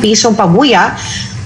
pisong pabuya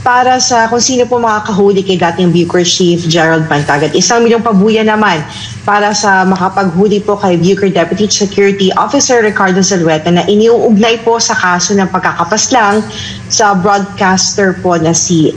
para sa kung sino po makakahuli kay dating Bucor Chief Gerald Bantag. At isang milyong pabuya naman para sa makapaghuli po kay Bucor Deputy Security Officer Ricardo Zalueta na iniuugnay po sa kaso ng pagkakapaslang sa broadcaster po na si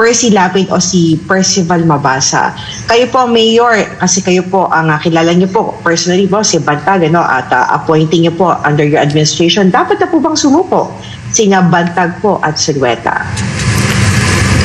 Percy Lapid o si Percival Mabasa. Kayo po, Mayor, kasi kayo po ang uh, kilala niyo po personally po si Bantag ano, at uh, appointing niyo po under your administration. Dapat na po bang sumuko sina Bantag po at Zalueta?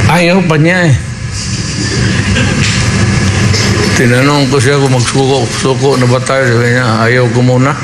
Ayaw pa niya eh. Tinanong ko siya kung magsuko-suko na ba tayo. Sabi niya, ayaw ko muna.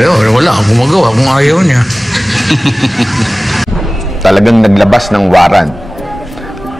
Ayaw, wala akong magawa kung ayaw niya. Talagang naglabas ng warrant.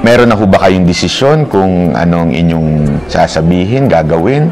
Meron na ho ba kayong desisyon kung anong inyong sasabihin, gagawin?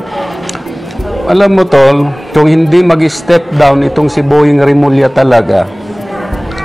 Alam mo, Tol, kung hindi mag-step down itong si Boying Rimulya talaga,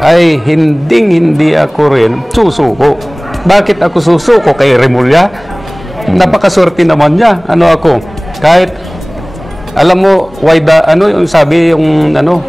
ay hinding hindi ako rin susuko. Bakit ako susuko kay Rimulya? Napakaswerte naman niya. Ano ako? Kahit, alam mo, why the, ano yung sabi yung, ano,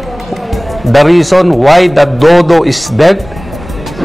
the reason why the dodo is dead.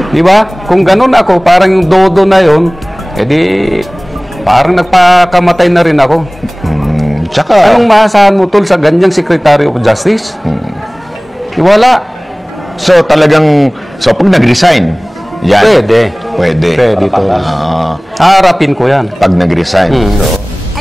Di ba? Kung ganun ako, parang yung dodo na yun, edi, parang nagpakamatay na rin ako. Hmm, tsaka, Anong maasahan mo, Tol, sa ganyang Secretary of Justice? Wala. so talagang, so pag nag-resign, yan. Pwede. Pwede. Pwede, Tol. Ah, Haharapin ko yan. pag nag-resign. So,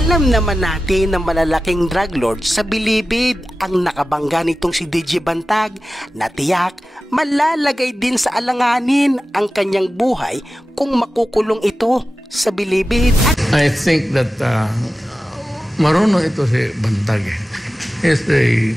Alam naman natin na malalaking drug lord sa Bilibid ang nakabangga nitong si DJ Bantag na tiyak malalagay din sa alanganin ang kanyang buhay kung makukulong ito sa Bilibid. I think that uh, marunong ito si Bantag eh. He's a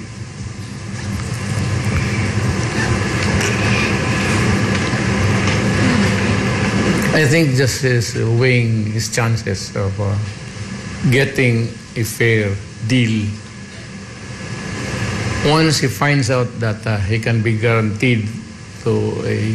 I think just is weighing his chances of uh, getting a fair deal. Once he finds out that uh, he can be guaranteed to a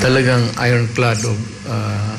talagang ironclad of uh,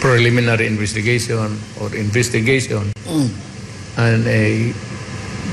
preliminary investigation or investigation and a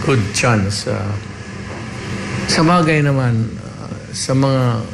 good chance uh, sa bagay naman uh, sa mga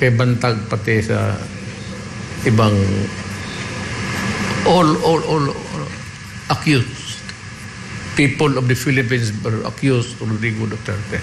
kay Bantag pati sa ibang all all, all accused people of the Philippines were accused Rodrigo Duterte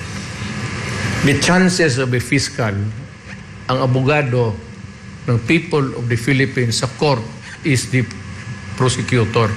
the chances of a fiscal ang abogado ng people of the Philippines sa court is the prosecutor.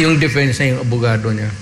Yung defense niya, yung abogado niya.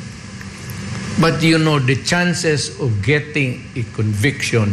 But you know, the chances of getting a conviction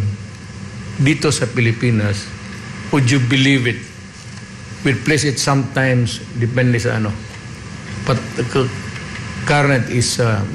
dito sa Pilipinas, would you believe it? We'll place it sometimes, depende sa ano. But the cu- current is, uh,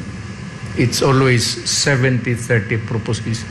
it's always 70-30 proposition.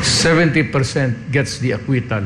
70% gets the acquittal,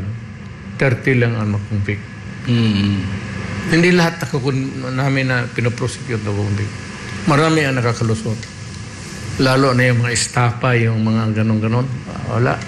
30 lang ang makonvict. Hindi lahat nakakun namin na pinoprosecute na convict. Marami ang nakakalusot. Lalo na yung mga estapa, yung mga ganon-ganon. Wala.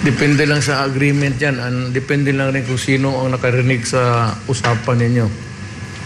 Depende lang sa agreement yan. And depende lang rin kung sino ang nakarinig sa usapan ninyo.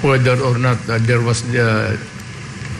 Whether or not uh, there was uh,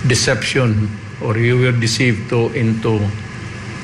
deception or you were deceived to into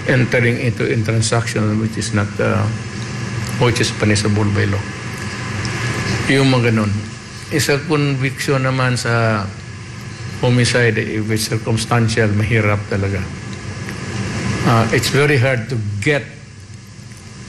entering into a transaction which is not uh, which is punishable by law. Yung mga ganun. Isa conviction naman sa homicide, it's circumstantial, mahirap talaga. Uh, it's very hard to get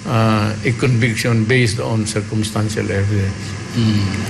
uh, a conviction based on circumstantial evidence.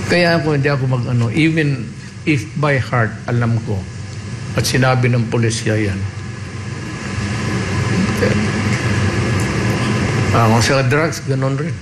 Kaya ako, hindi ako mag-ano, even if by heart, alam ko, at sinabi ng pulisya yan, Ah, kung sa drugs, ganun rin.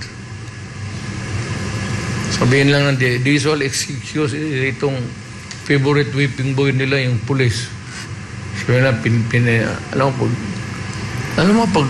Sabihin lang ng di- this all excuse eh, itong favorite whipping boy nila, yung pulis. Sabi na, pin, pin, alam mo, pag, alam mo, pag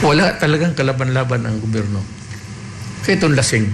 wala talagang kalaban-laban ang gobyerno. Kaya itong lasing.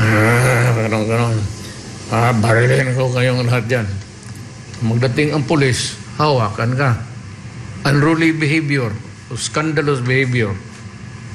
Ah, ganon, ganon. Ah, barilin ko kayong lahat dyan. Magdating ang pulis, hawakan ka. Unruly behavior, or scandalous behavior,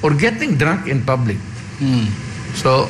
or getting drunk in public. So,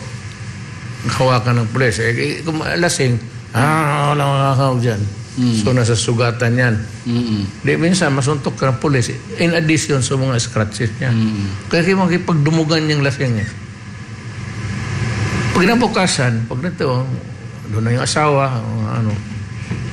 hawakan ng pulis. Eh, eh, kung lasing, ah, wala makakawag dyan. So nasa sugatan yan. Mm. Di minsan masuntok ka ng pulis in addition sa mga scratches niya. Kaya kayo makipagdumugan yung lasing eh. Pag nabukasan, pag nito, doon na yung asawa, ano,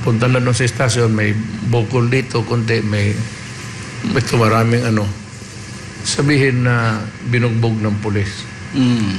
punta na doon sa estasyon, may bukol dito, kundi may, may maraming ano, sabihin na binugbog ng pulis. Mm.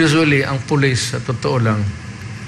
Usually, ang pulis, sa totoo lang,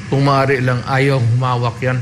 kung maaari lang, ayaw humawak yan.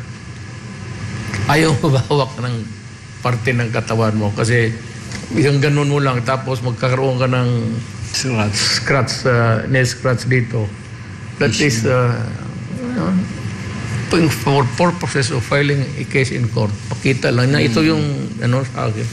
Ayaw humawak ng parte ng katawan mo. Kasi yung ganun mo lang, tapos magkakaroon ka ng Surat. scratch, uh, nail scratch dito. That is, uh, you know, for purposes of filing a case in court. Pakita lang na ito yung ano sa akin.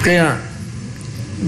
Kaya,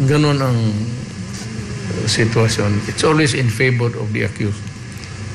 ganun ang sitwasyon. It's always in favor of the accused.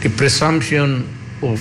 The presumption of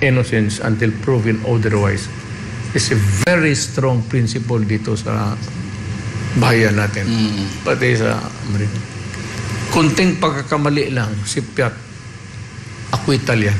innocence until proven otherwise is a very strong principle dito sa bayan natin. Pati sa Amerika. Kunting pagkakamali lang, sipyat, acquittal yan.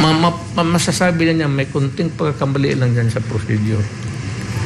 Ma, ma, ma- masasabi na niya may kunting pagkakamali lang dyan sa procedure.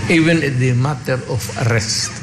Even in the matter of arrest.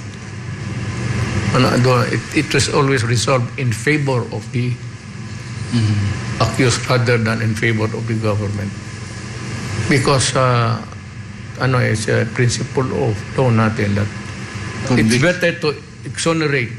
Ano, do- it, it was always resolved in favor of the accused rather than in favor of the government. Because uh, ano is a principle of law natin that it's better to exonerate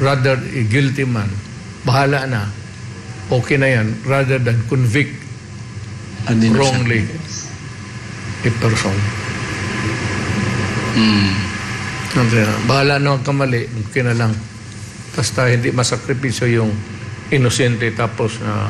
rather a guilty man. Bahala na. Okay na yan. Rather than convict An wrongly a person. Na. Bahala na ang kamali. Okay na lang. Basta hindi masakripisyo yung inosente tapos na